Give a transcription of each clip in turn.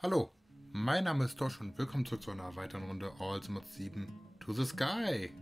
Hallo, mein Name ist Tosh und willkommen zurück zu einer weiteren Runde Ultimate 7 to the Sky.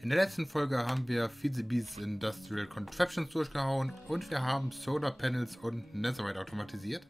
In der letzten Folge haben wir Beasts Industrial Contraptions durchgehauen und wir haben Solar Panels und Netherite automatisiert.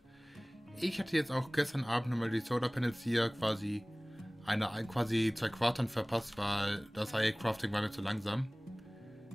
Ich hatte jetzt auch gestern Abend nochmal die Solar Panels hier quasi eine quasi zwei Quartern verpasst, weil das IA Crafting war mir zu langsam.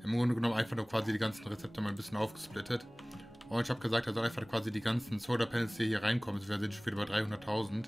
Im Grunde genommen einfach nur quasi die ganzen Rezepte mal ein bisschen aufgesplittet. Und ich habe gesagt, er soll einfach quasi die ganzen Solar Panels, die hier reinkommen, wir sind schon wieder bei 300.000,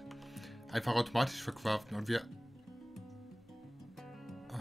einfach automatisch verkraften. Und wir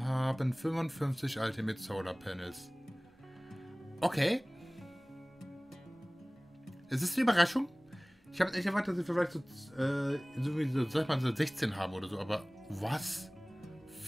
haben 55 Ultimate Solar Panels. Okay. Es ist eine Überraschung. Ich habe echt erwartet, dass wir vielleicht so, äh, so, sag mal, so 16 haben oder so, aber was?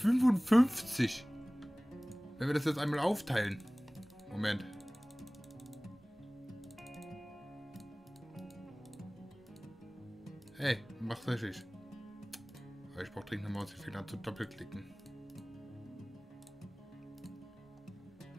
55? Wenn wir das jetzt einmal aufteilen. Moment. Hey, mach's richtig. Aber ich brauche dringend eine Maus, fängt an zu doppelklicken.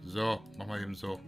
So, machen wir eben so.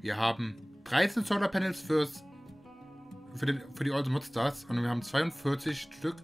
Wir haben 13 Solar Panels fürs, für, den, für die Ultimate Stars und wir haben 42 Stück,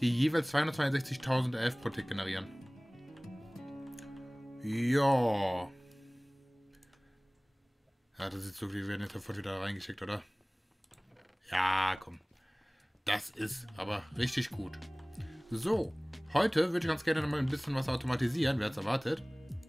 die jeweils 262.000 Elf pro Tick generieren. Ja. Ja, das ist so, wir werden jetzt sofort wieder reingeschickt, oder? Ja, komm. Das ist aber richtig gut. So, heute würde ich ganz gerne noch mal ein bisschen was automatisieren, wer es erwartet.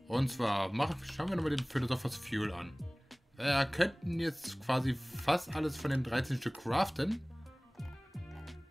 Und zwar machen, schauen wir nochmal den Philosophers Fuel an. Wir könnten jetzt quasi fast alles von den 13 Stück craften.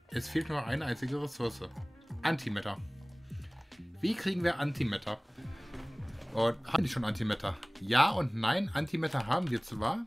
Es fehlt nur eine einzige Ressource. Antimatter. Wie kriegen wir Antimatter? Und haben die schon Antimatter? Ja und nein, Antimatter haben wir zwar,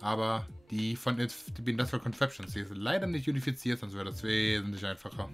aber die von Industrial Contraptions. Die ist leider nicht unifiziert, sonst wäre das wesentlich einfacher.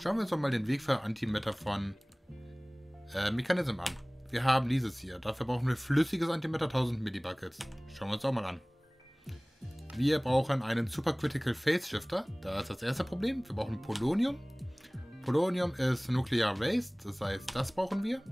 Schauen wir uns doch mal den Weg für Antimatter von äh, Mechanism an. Wir haben dieses hier. Dafür brauchen wir flüssiges Antimatter 1000 Millibuckets. Schauen wir uns auch mal an. Wir brauchen einen Supercritical Phase Shifter. Da ist das erste Problem. Wir brauchen Polonium. Polonium ist Nuclear Waste. Das heißt, das brauchen wir.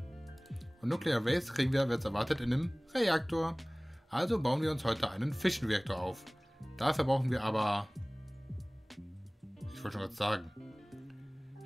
Und Nuclear Waste kriegen wir, wird erwartet, in einem Reaktor. Also bauen wir uns heute einen Fischenreaktor auf. Dafür brauchen wir aber... Ich wollte schon was sagen.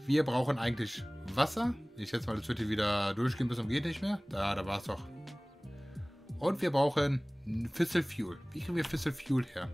Wir brauchen eigentlich Wasser. Ich schätze mal, das wird hier wieder durchgehen bis zum geht nicht mehr. Da, da war es doch. Und wir brauchen Fissile Fuel. Wie kriegen wir Fissile Fuel her?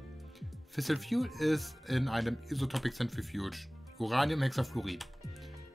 Fissile Fuel ist in einem Isotopic Centrifuge. Uranium Hexafluorid.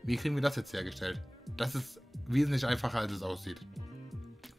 Wie kriegen wir das jetzt hergestellt? Das ist wesentlich einfacher, als es aussieht.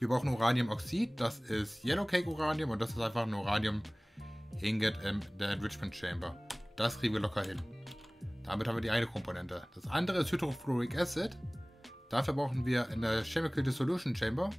Wir brauchen Uraniumoxid, das ist Yellowcake Uranium und das ist einfach ein Uranium Ingot in der Enrichment Chamber. Das kriegen wir locker hin. Damit haben wir die eine Komponente. Das andere ist Hydrofluoric Acid. Dafür brauchen wir in der Chemical Dissolution Chamber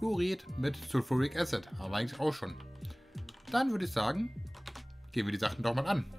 Fluorid mit Sulfuric Acid. Haben wir eigentlich auch schon. Dann würde ich sagen, gehen wir die Sachen doch mal an.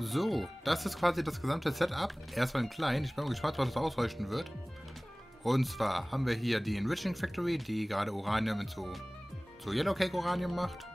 So, das ist quasi das gesamte Setup. Erstmal in klein. Ich bin gespannt, was das ausreichen wird. Und zwar haben wir hier die Enriching Factory, die gerade Uranium into, zu Yellowcake Uranium macht.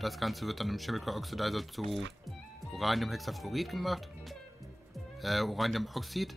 Das Ganze wird dann im Chemical Oxidizer zu Uranium Hexafluorid gemacht. Äh, Uraniumoxid.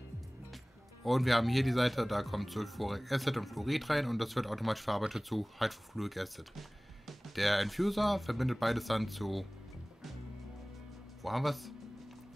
Und wir haben hier die Seite, da kommt Sulfuric Acid und Fluorid rein und das wird automatisch verarbeitet zu Hydrofluoric Acid. Der Infuser verbindet beides dann zu... Wo haben wir es?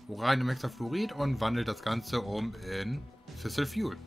Uranium Hexafluorid und wandelt das Ganze um in Fissile Fuel.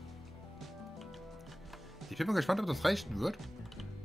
Ich bin mal gespannt, ob das reichen wird.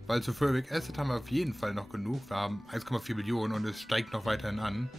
Weil zu Sulfuric Acid haben wir auf jeden Fall noch genug. Wir haben 1,4 Millionen und es steigt noch weiterhin an.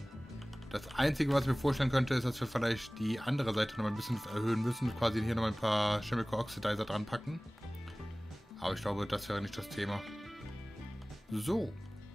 Das Einzige, was ich mir vorstellen könnte, ist, dass wir vielleicht die andere Seite noch mal ein bisschen erhöhen müssen. Quasi hier noch mal ein paar Chemical Oxidizer dran packen. Aber ich glaube, das wäre nicht das Thema. So.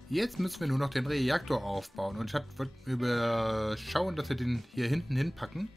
Jetzt müssen wir nur noch den Reaktor aufbauen. Und ich würde schauen, dass wir den hier hinten hinpacken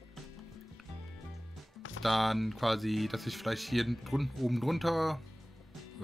dann quasi, dass ich vielleicht hier drun oben drunter,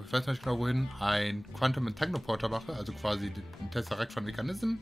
ich weiß nicht genau wohin, ein Quantum Entangloporter mache, also quasi den Tesseract von Mechanism,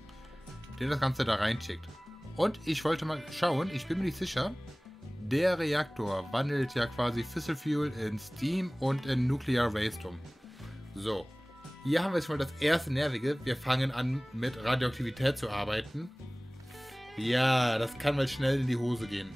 der das Ganze da reinschickt. Und ich wollte mal schauen, ich bin mir nicht sicher, der Reaktor wandelt ja quasi Fissile Fuel in Steam und in Nuclear Waste um. So, hier haben wir jetzt mal das erste Nervige. Wir fangen an mit Radioaktivität zu arbeiten. Ja, das kann mal schnell in die Hose gehen.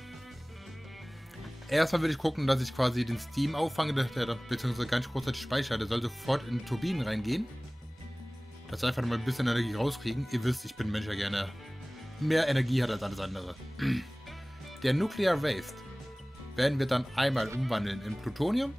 Erstmal würde ich gucken, dass ich quasi den Steam auffange, der, beziehungsweise ganz kurzzeitig speichert. Der soll sofort in Turbinen reingehen. Dass wir einfach mal ein bisschen Energie rauskriegen. Ihr wisst, ich bin Mensch, der gerne mehr Energie hat als alles andere. Der Nuclear Waste werden wir dann einmal umwandeln in Plutonium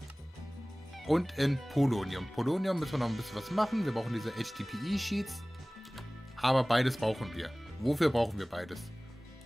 und in Polonium. Polonium müssen wir noch ein bisschen was machen. Wir brauchen diese HDPE-Sheets. Aber beides brauchen wir. Wofür brauchen wir beides?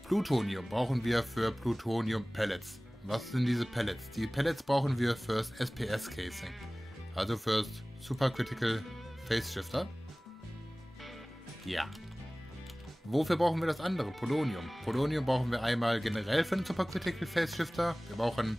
Plutonium brauchen wir für Plutonium-Pellets. Was sind diese Pellets? Die Pellets brauchen wir fürs SPS-Casing. Also fürs Supercritical Phase Shifter. Ja. Wofür brauchen wir das andere? Polonium. Polonium brauchen wir einmal generell für den Supercritical Phase Shifter. Wir brauchen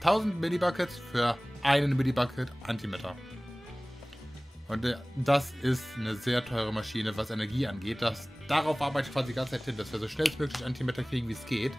1000 Millibuckets für einen Millibucket Antimatter. Und äh, das ist eine sehr teure Maschine, was Energie angeht. Das, darauf arbeite ich quasi die ganze Zeit hin, dass wir so schnellstmöglich Antimatter kriegen, wie es geht.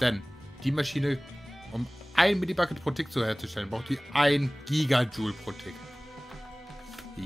Denn die Maschine, um ein Millibucket pro Tick zu herzustellen, braucht die 1 Gigajoule pro Tick.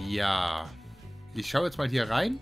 Ja. Ich schaue jetzt mal hier rein.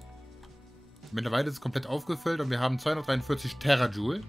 Mittlerweile ist es komplett aufgefüllt und wir haben 243 Terajoule.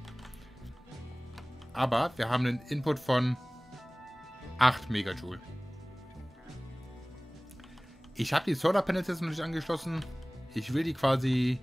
Aber wir haben einen Input von 8 Megajoule. Ich habe die Solar Panels jetzt noch nicht angeschlossen. Ich will die quasi...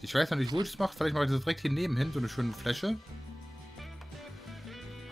Ich weiß noch nicht, wo ich es mache. Vielleicht mache ich das direkt hier nebenhin, so eine schöne Fläche.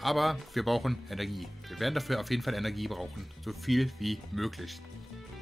Aber wir brauchen Energie. Wir werden dafür auf jeden Fall Energie brauchen. So viel wie möglich.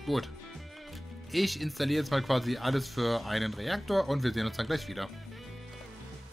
Gut. Ich installiere jetzt mal quasi alles für einen Reaktor und wir sehen uns dann gleich wieder.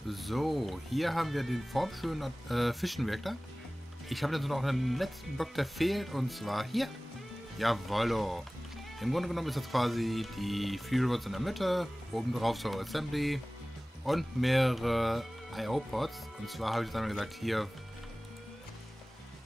So, hier haben wir den formschönen äh, Fischenreaktor. Ich habe jetzt noch einen letzten Block, der fehlt, und zwar hier. Jawollo. Im Grunde genommen ist das quasi die Fuel Rods in der Mitte, oben drauf so Assembly und mehrere IO-Pods. Und zwar habe ich jetzt einmal gesagt, hier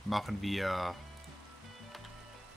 machen wir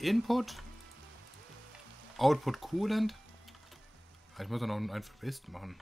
Input, Output Coolant. Ah, ich muss noch einen einfach Waste machen.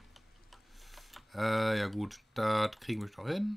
Äh, ja gut, das kriegen wir noch hin.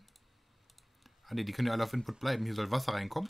Ah ne, die können ja alle auf Input bleiben. Hier soll Wasser reinkommen.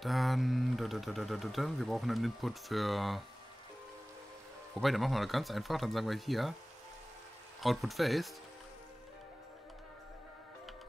Dann, da, da, da, wir brauchen einen Input für... Wobei, dann machen wir das ganz einfach. Dann sagen wir hier Output Faced.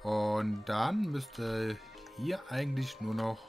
Und dann müsste hier eigentlich nur noch,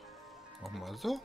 machen wir so,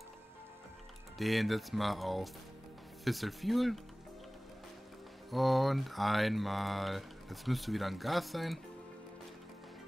den setzen wir auf Fissile Fuel. Und einmal, das müsste wieder ein Gas sein.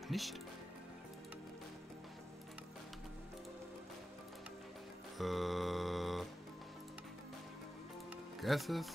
Nicht? Äh, Gases.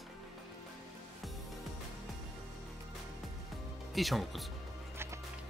Ich schau mal kurz.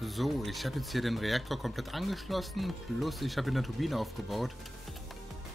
So, ich habe jetzt hier den Reaktor komplett angeschlossen. Plus, ich habe hier eine Turbine aufgebaut.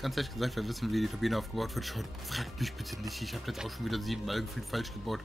Ganz ehrlich gesagt, wir wissen, wie die Turbine aufgebaut wird. Schaut, fragt mich bitte nicht. Ich habe jetzt auch schon wieder siebenmal gefühlt falsch gebaut.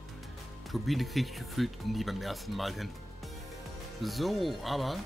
Turbine kriege ich gefühlt nie beim ersten Mal hin. So, aber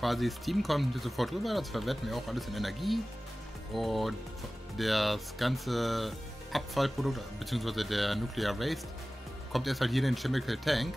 quasi Steam kommt hier sofort rüber. Das verwerten wir auch alles in Energie. Und das ganze Abfallprodukt, beziehungsweise der Nuclear Waste, kommt erst halt hier in den Chemical Tank.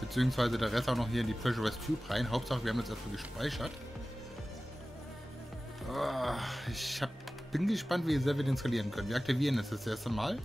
Beziehungsweise der Rest auch noch hier in die Pressurized Tube rein. Hauptsache, wir haben jetzt erstmal gespeichert. Ah, ich hab, bin gespannt, wie sehr wir den skalieren können. Wir aktivieren es das erste Mal.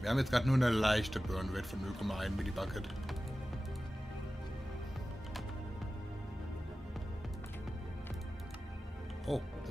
Wir haben jetzt gerade nur eine leichte Burn Rate von 0,1 Millibucket. Oh,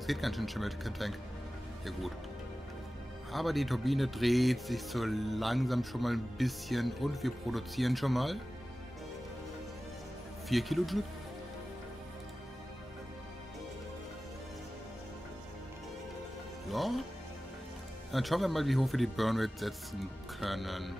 das geht ganz schön dem Tank. Ja gut. Aber die Turbine dreht sich so langsam schon mal ein bisschen und wir produzieren schon mal 4 Kilojoule. Ja. Dann schauen wir mal, wie hoch wir die Burnrate setzen können.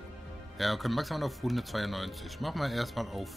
Ja, wir können maximal auf 192. Machen wir erstmal auf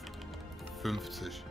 50.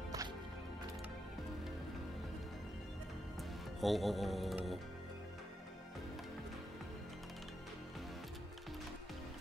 oh, oh, oh.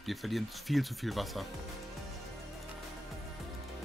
Wir verlieren viel zu viel Wasser.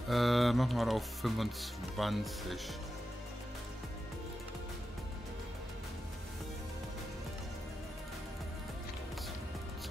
Äh, machen wir auf 25.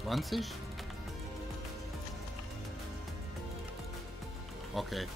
Zwanzig? Okay.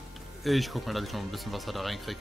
Ich guck mal, dass ich noch ein bisschen Wasser da reinkriege.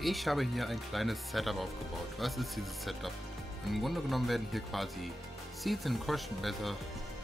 Ich habe hier ein kleines Setup aufgebaut. Was ist dieses Setup? Im Grunde genommen werden hier quasi Seeds in Crushing besser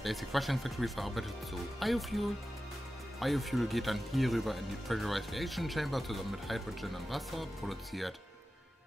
Basic Crushing Factory verarbeitet zu Biofuel. Biofuel geht dann hier rüber in die Pressurized Reaction Chamber zusammen mit Hydrogen und Wasser, produziert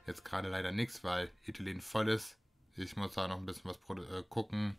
jetzt gerade leider nichts, weil Ethylen voll ist. Ich muss da noch ein bisschen was äh, gucken.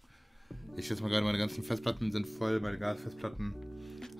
Ich schätze mal gerade, meine ganzen Festplatten sind voll, meine Gasfestplatten.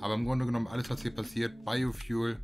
Aber im Grunde genommen, alles, was hier passiert, Biofuel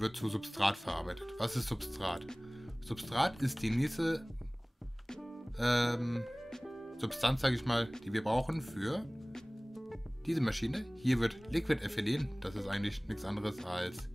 wird zu Substrat verarbeitet. Was ist Substrat? Substrat ist die nächste ähm, Substanz, sage ich mal, die wir brauchen für diese Maschine. Hier wird Liquid Ethylen, das ist eigentlich nichts anderes als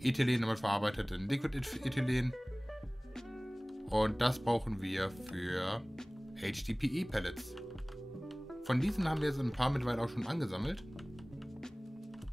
Ethylen, nochmal verarbeitet in Liquid Ethylen. Und das brauchen wir für HDPE Pellets. Von diesen haben wir jetzt ein paar mittlerweile auch schon angesammelt.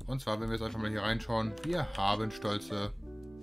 Und zwar, wenn wir jetzt einfach mal hier reinschauen, wir haben stolze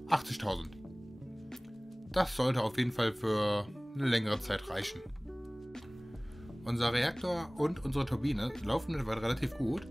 80.000. Das sollte auf jeden Fall für eine längere Zeit reichen. Unser Reaktor und unsere Turbine laufen mittlerweile relativ gut.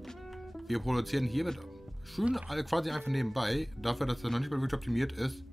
Wir produzieren hiermit schön quasi einfach nebenbei, dafür, dass er noch nicht mal wirklich optimiert ist,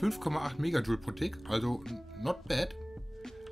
5,8 Megajoule pro Tick, also not bad.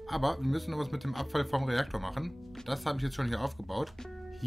Aber wir müssen noch was mit dem Abfall vom Reaktor machen. Das habe ich jetzt schon hier aufgebaut.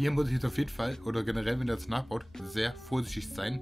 Hier muss ich jetzt auf jeden Fall, oder generell, wenn ihr das nachbaut, sehr vorsichtig sein.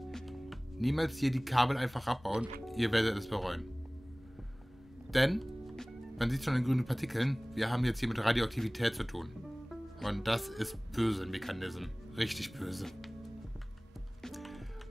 Niemals hier die Kabel einfach abbauen, ihr werdet es bereuen. Denn, man sieht schon in grünen Partikeln, wir haben jetzt hier mit Radioaktivität zu tun. Und das ist böse, Mechanism. Richtig böse.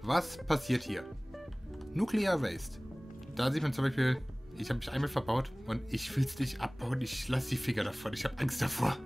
Was passiert hier? Nuclear Waste. Da sieht man zum Beispiel, ich habe mich einmal verbaut und ich will es nicht abbauen. Ich lasse die Finger davon. Ich habe Angst davor.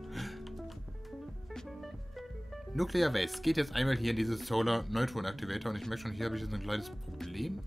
Nuclear Waste geht jetzt einmal hier in dieses Solar Neutron Activator und ich merke schon, hier habe ich jetzt ein kleines Problem.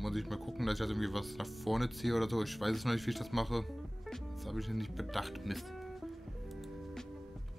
Muss ich mal gucken, dass ich das irgendwie was nach vorne ziehe oder so. Ich weiß es noch nicht, wie ich das mache. Das habe ich nicht bedacht. Mist.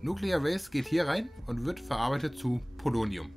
Nuclear Waste geht hier rein und wird verarbeitet zu Polonium.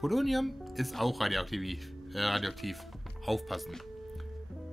Polonium ist auch radioaktiv. Äh, radioaktiv. Aufpassen.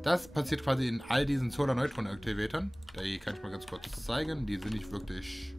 Das passiert quasi in all diesen Solar Neutron Activatoren. Die kann ich mal ganz kurz zeigen. Die sind nicht wirklich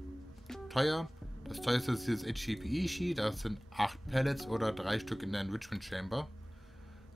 teuer. Das teuerste ist dieses HGPE-Sheet, das sind 8 Pellets oder 3 Stück in der Enrichment Chamber.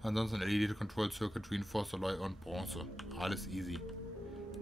Ansonsten LED Control Circuit, Reinforced Alloy und Bronze. Alles easy.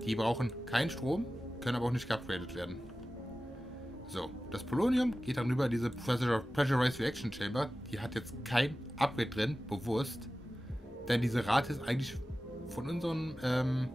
Die brauchen keinen Strom, können aber auch nicht geupgradet werden. So, das Polonium geht dann rüber in diese Pressurized Reaction Chamber. Die hat jetzt kein Upgrade drin, bewusst. Denn diese Rate ist eigentlich von unseren ähm,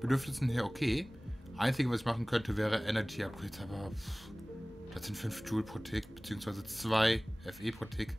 Bedürfnissen her okay. Einzige, was ich machen könnte, wäre Energy Upgrades, aber pff, das sind 5 Joule pro Tick, beziehungsweise 2 Fe pro Tick.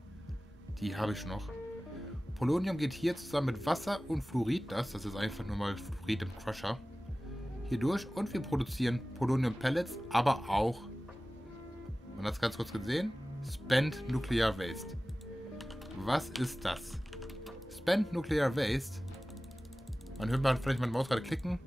Die habe ich noch. Polonium geht hier zusammen mit Wasser und Fluorid, das, das ist einfach nur mal Fluorid im Crusher, hier durch und wir produzieren Polonium Pellets, aber auch, man hat es ganz kurz gesehen, Spent Nuclear Waste. Was ist das? Spent Nuclear Waste, man hört man vielleicht meine Maus gerade klicken,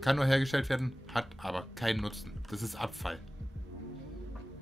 kann nur hergestellt werden, hat aber keinen Nutzen. Das ist Abfall.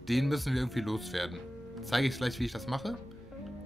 Den müssen wir irgendwie loswerden. Zeige ich gleich, wie ich das mache.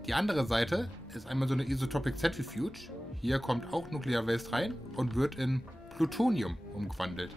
Die andere Seite ist einmal so eine Isotopic Centrifuge. Hier kommt auch Nuclear Waste rein und wird in Plutonium umgewandelt.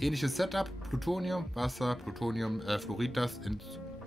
Ähnliches Setup, Plutonium, Wasser, Plutonium, äh, Fluoridas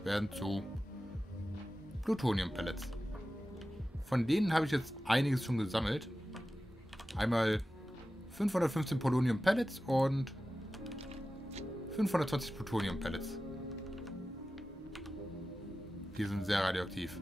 werden zu Plutonium-Pellets. Von denen habe ich jetzt einiges schon gesammelt. Einmal 515 Polonium-Pellets und 520 Plutonium-Pellets. Die sind sehr radioaktiv.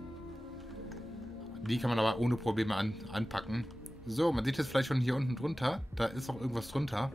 Die kann man aber ohne Probleme an, anpacken. So, man sieht es vielleicht schon hier unten drunter. Da ist auch irgendwas drunter.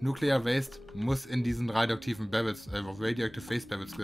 Nuclear Waste muss in diesen radioaktiven Bevels, äh, Radioactive Phase Bevels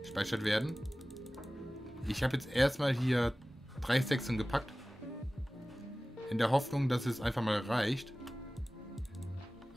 gespeichert werden. Ich habe jetzt erstmal hier drei Sechsen gepackt. In der Hoffnung, dass es einfach mal reicht.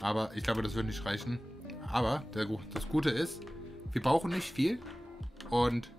Aber ich glaube, das wird nicht reichen. Aber der, das Gute ist, wir brauchen nicht viel. Und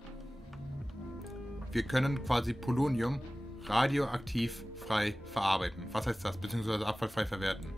wir können quasi Polonium radioaktiv frei verarbeiten. Was heißt das? Beziehungsweise abfallfrei verwerten.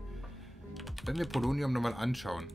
Wenn wir Polonium nochmal anschauen.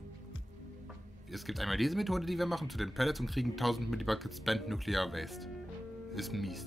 Es gibt einmal diese Methode, die wir machen zu den Pellets und kriegen 1000 Millibuckets Spent Nuclear Waste. Ist mies.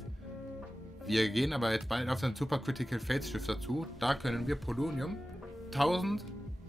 Wir gehen aber jetzt bald auf den Supercritical Fates Schiff dazu. Da können wir Polonium 1000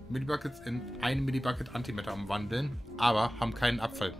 Millibuckets in 1 Millibucket Antimatter umwandeln, aber haben keinen Abfall.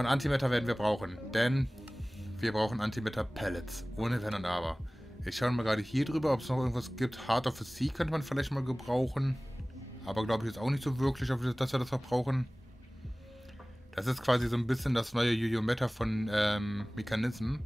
Und Antimatter werden wir brauchen, denn wir brauchen Antimatter Pellets, ohne Wenn und Aber. Ich schaue mal gerade hier drüber, ob es noch irgendwas gibt. Heart of the Sea könnte man vielleicht mal gebrauchen. Aber glaube ich jetzt auch nicht so wirklich, dass wir das auch brauchen. Das ist quasi so ein bisschen das neue Yu-Gi-Oh! Meta von ähm, Mechanism.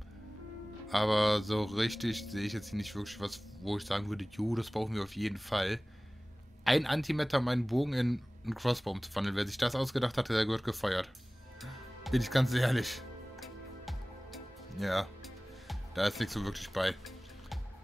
Aber so richtig sehe ich jetzt hier nicht wirklich was, wo ich sagen würde, jo, das brauchen wir auf jeden Fall. Ein Antimeter meinen Bogen in einen Crossbow zu wandeln. Wer sich das ausgedacht hatte, der gehört gefeuert. Bin ich ganz ehrlich. Ja, da ist nichts so wirklich bei.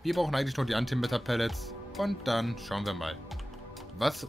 Wir brauchen eigentlich nur die Antimeter-Pellets. Und dann schauen wir mal. Was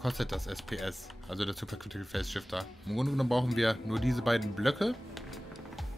kostet das SPS? Also der Super Critical Phase Shifter. Im Grunde genommen brauchen wir nur diese beiden Blöcke.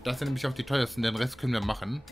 Das sind nämlich auch die teuersten, den Rest können wir machen.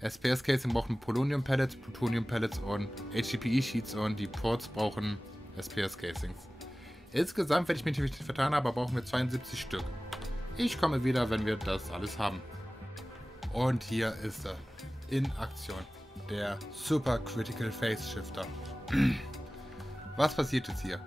SPS Casing brauchen Polonium Pellets, Plutonium Pellets und HDPE Sheets und die Ports brauchen SPS Casings. Insgesamt, wenn ich mich nicht vertan habe, brauchen wir 72 Stück. Ich komme wieder, wenn wir das alles haben. Und hier ist er. In Aktion. Der Super Critical Phase Shifter. Was passiert jetzt hier?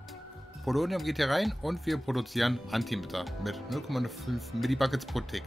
Polonium geht hier rein und wir produzieren Antimeter mit 0,5 Millibuckets pro Tick.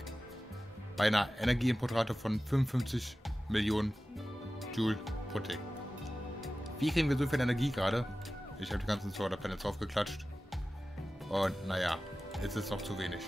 Bei einer Energieinputrate von 55 Millionen Joule pro Tick. Wie kriegen wir so viel Energie gerade? Ich habe die ganzen Solar Panels draufgeklatscht. Und naja, es ist noch zu wenig.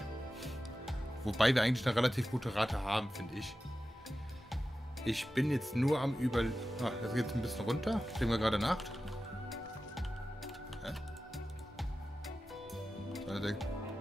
Wobei wir eigentlich eine relativ gute Rate haben, finde ich. Ich bin jetzt nur am über... Ah, das geht ein bisschen runter. Kriegen wir gerade Nacht.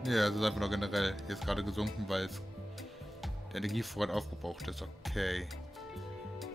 Ja, es ist einfach nur generell. Hier ist gerade gesunken, weil es der Energievorrat aufgebraucht ist. Okay.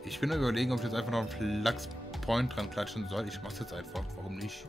Ich bin überlegen, ob ich jetzt einfach noch einen Flux Point dran klatschen soll. Ich mach's jetzt einfach. Warum nicht?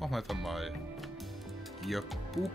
Machen wir einfach mal. Hier. Boop.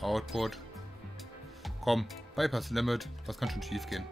Output. Komm. Bypass Limit. Was kann schon schief gehen?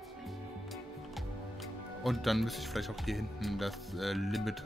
Und dann müsste ich vielleicht auch hier hinten das äh, Limit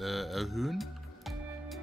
äh, erhöhen.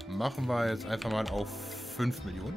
Machen wir jetzt einfach mal auf 5 Millionen.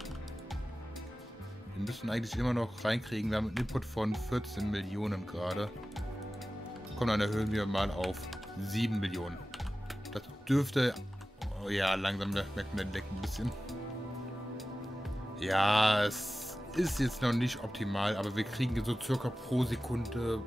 Wir müssen eigentlich immer noch reinkriegen. Wir haben einen Input von 14 Millionen gerade. Komm, dann erhöhen wir mal auf 7 Millionen. Das dürfte... Oh ja, langsam merkt man den Deck ein bisschen. Ja, es ist jetzt noch nicht optimal, aber wir kriegen so circa pro Sekunde...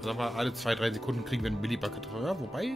Sagen wir, alle 2-3 Sekunden kriegen wir einen Millibucket. Ja, wobei,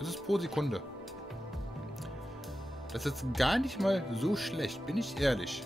es ist pro Sekunde. Das ist jetzt gar nicht mal so schlecht, bin ich ehrlich.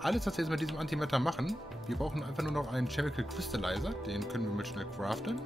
Alles, was wir jetzt mit diesem Antimatter machen, wir brauchen einfach nur noch einen Chemical Crystallizer. Den können wir mal schnell craften.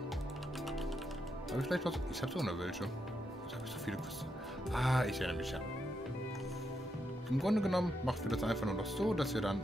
Habe ich vielleicht was? Ich habe so eine welche. Ich habe so viele Crystal. Ah, ich erinnere mich ja. Im Grunde genommen machen wir das einfach nur noch so, dass wir dann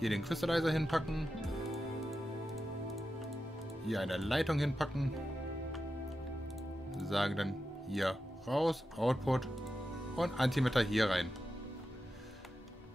hier den Crystallizer hinpacken. Hier eine Leitung hinpacken. Sagen dann hier raus, Output und Antimeter hier rein.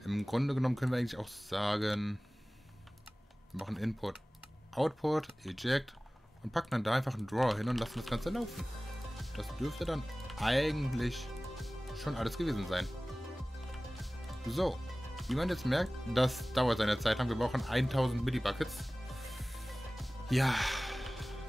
Im Grunde genommen können wir eigentlich auch sagen, wir machen Input, Output, Eject und packen dann da einfach einen Draw hin und lassen das Ganze laufen. Das dürfte dann eigentlich schon alles gewesen sein. So, wie man jetzt merkt, das dauert seine Zeit lang. Wir brauchen 1000 Millibuckets. Ja,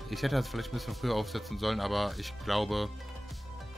ich hätte das vielleicht ein bisschen früher aufsetzen sollen, aber ich glaube,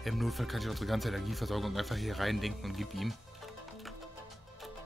im Notfall kann ich unsere ganze Energieversorgung einfach hier reindenken und gib ihm.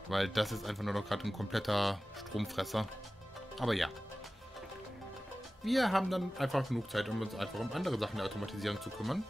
Weil das ist einfach nur noch gerade ein kompletter Stromfresser. Aber ja. Wir haben dann einfach genug Zeit, um uns einfach um andere Sachen der Automatisierung zu kümmern.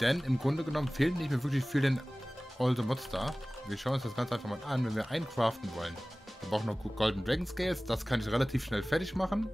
Denn im Grunde genommen fehlt nicht mehr wirklich viel den All the Mods da. Wir schauen uns das Ganze einfach mal an, wenn wir einen craften wollen. Wir brauchen noch Golden Dragon Scales, das kann ich relativ schnell fertig machen.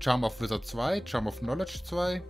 Charm of Wizard 2, Charm of Knowledge 2,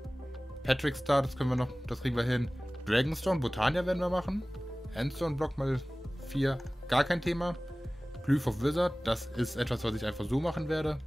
Patrick Star, das können wir noch, das kriegen wir hin. Dragonstone, Botania werden wir machen. Endstone Block mal 4, gar kein Thema. Glyph of Wizard, das ist etwas, was ich einfach so machen werde.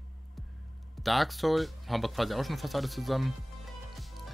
Dark Soul, haben wir quasi auch schon fast alles zusammen.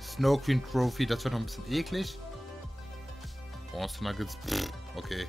Snow Queen Trophy, das wird noch ein bisschen eklig. Bronze Nuggets, pff, okay.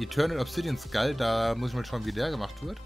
Eternal Obsidian Skull, da muss ich mal schauen, wie der gemacht wird.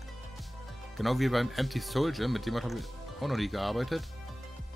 Genau wie beim Empty Soldier, mit dem habe ich auch noch nie gearbeitet.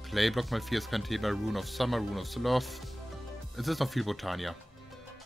Playblock mal 4 ist kein Thema. Rune of Summer, Rune of Sloth. Es ist noch viel Botania.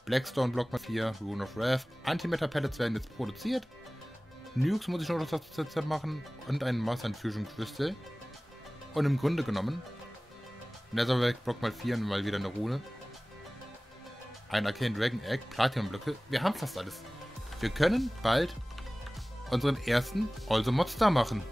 Blackstone Block mal 4, Rune of Wrath. Antimatter Pellets werden jetzt produziert. Nukes muss ich noch das machen. Und ein Master Infusion Crystal. Und im Grunde genommen. Netherrack Block mal 4 und mal wieder eine Rune. Ein Arcane Dragon Egg, Platinum Blöcke. Wir haben fast alles. Wir können bald unseren ersten Also Monster machen.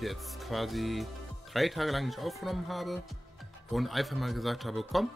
Jetzt quasi drei Tage lang nicht aufgenommen habe und einfach mal gesagt habe, komm,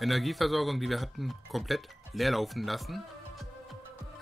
Energieversorgung, die wir hatten, komplett leer laufen lassen.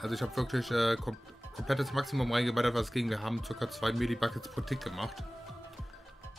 Also ich habe wirklich äh, kom komplettes Maximum reingeballert, was ging. Wir haben ca. 2 Millibuckets pro Tick gemacht.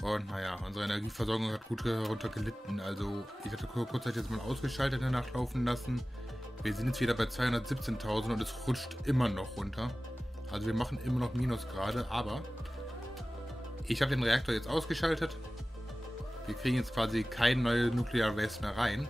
Und naja, unsere Energieversorgung hat gut darunter gelitten. Also ich hatte kurzzeitig jetzt mal ausgeschaltet Nacht laufen lassen. Wir sind jetzt wieder bei 217.000 und es rutscht immer noch runter. Also wir machen immer noch Minus gerade, aber ich habe den Reaktor jetzt ausgeschaltet. Wir kriegen jetzt quasi kein neue Nuclear Waste mehr rein.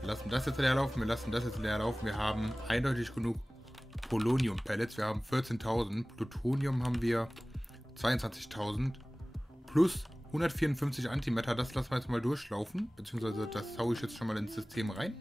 Wir lassen das jetzt leer laufen, wir lassen das jetzt leer laufen. Wir haben eindeutig genug Polonium-Pellets. Wir haben 14.000. Plutonium haben wir 22.000. Plus 154 Antimatter. Das lassen wir jetzt mal durchlaufen. Beziehungsweise das haue ich jetzt schon mal ins System rein.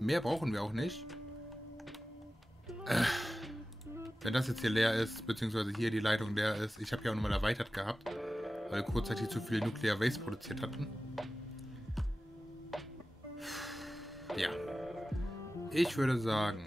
Mehr brauchen wir auch nicht. Äh, wenn das jetzt hier leer ist, beziehungsweise hier die Leitung leer ist. Ich habe ja auch nochmal erweitert gehabt, weil wir kurzzeitig zu viel Nuclear Waste produziert hatten. Ja. Ich würde sagen,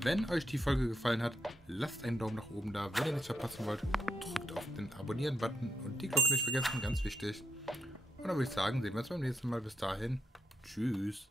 wenn euch die Folge gefallen hat, lasst einen Daumen nach oben da. Wenn ihr nichts verpassen wollt, drückt auf den Abonnieren-Button und die Glocke nicht vergessen, ganz wichtig. Und dann würde ich sagen, sehen wir uns beim nächsten Mal. Bis dahin, tschüss.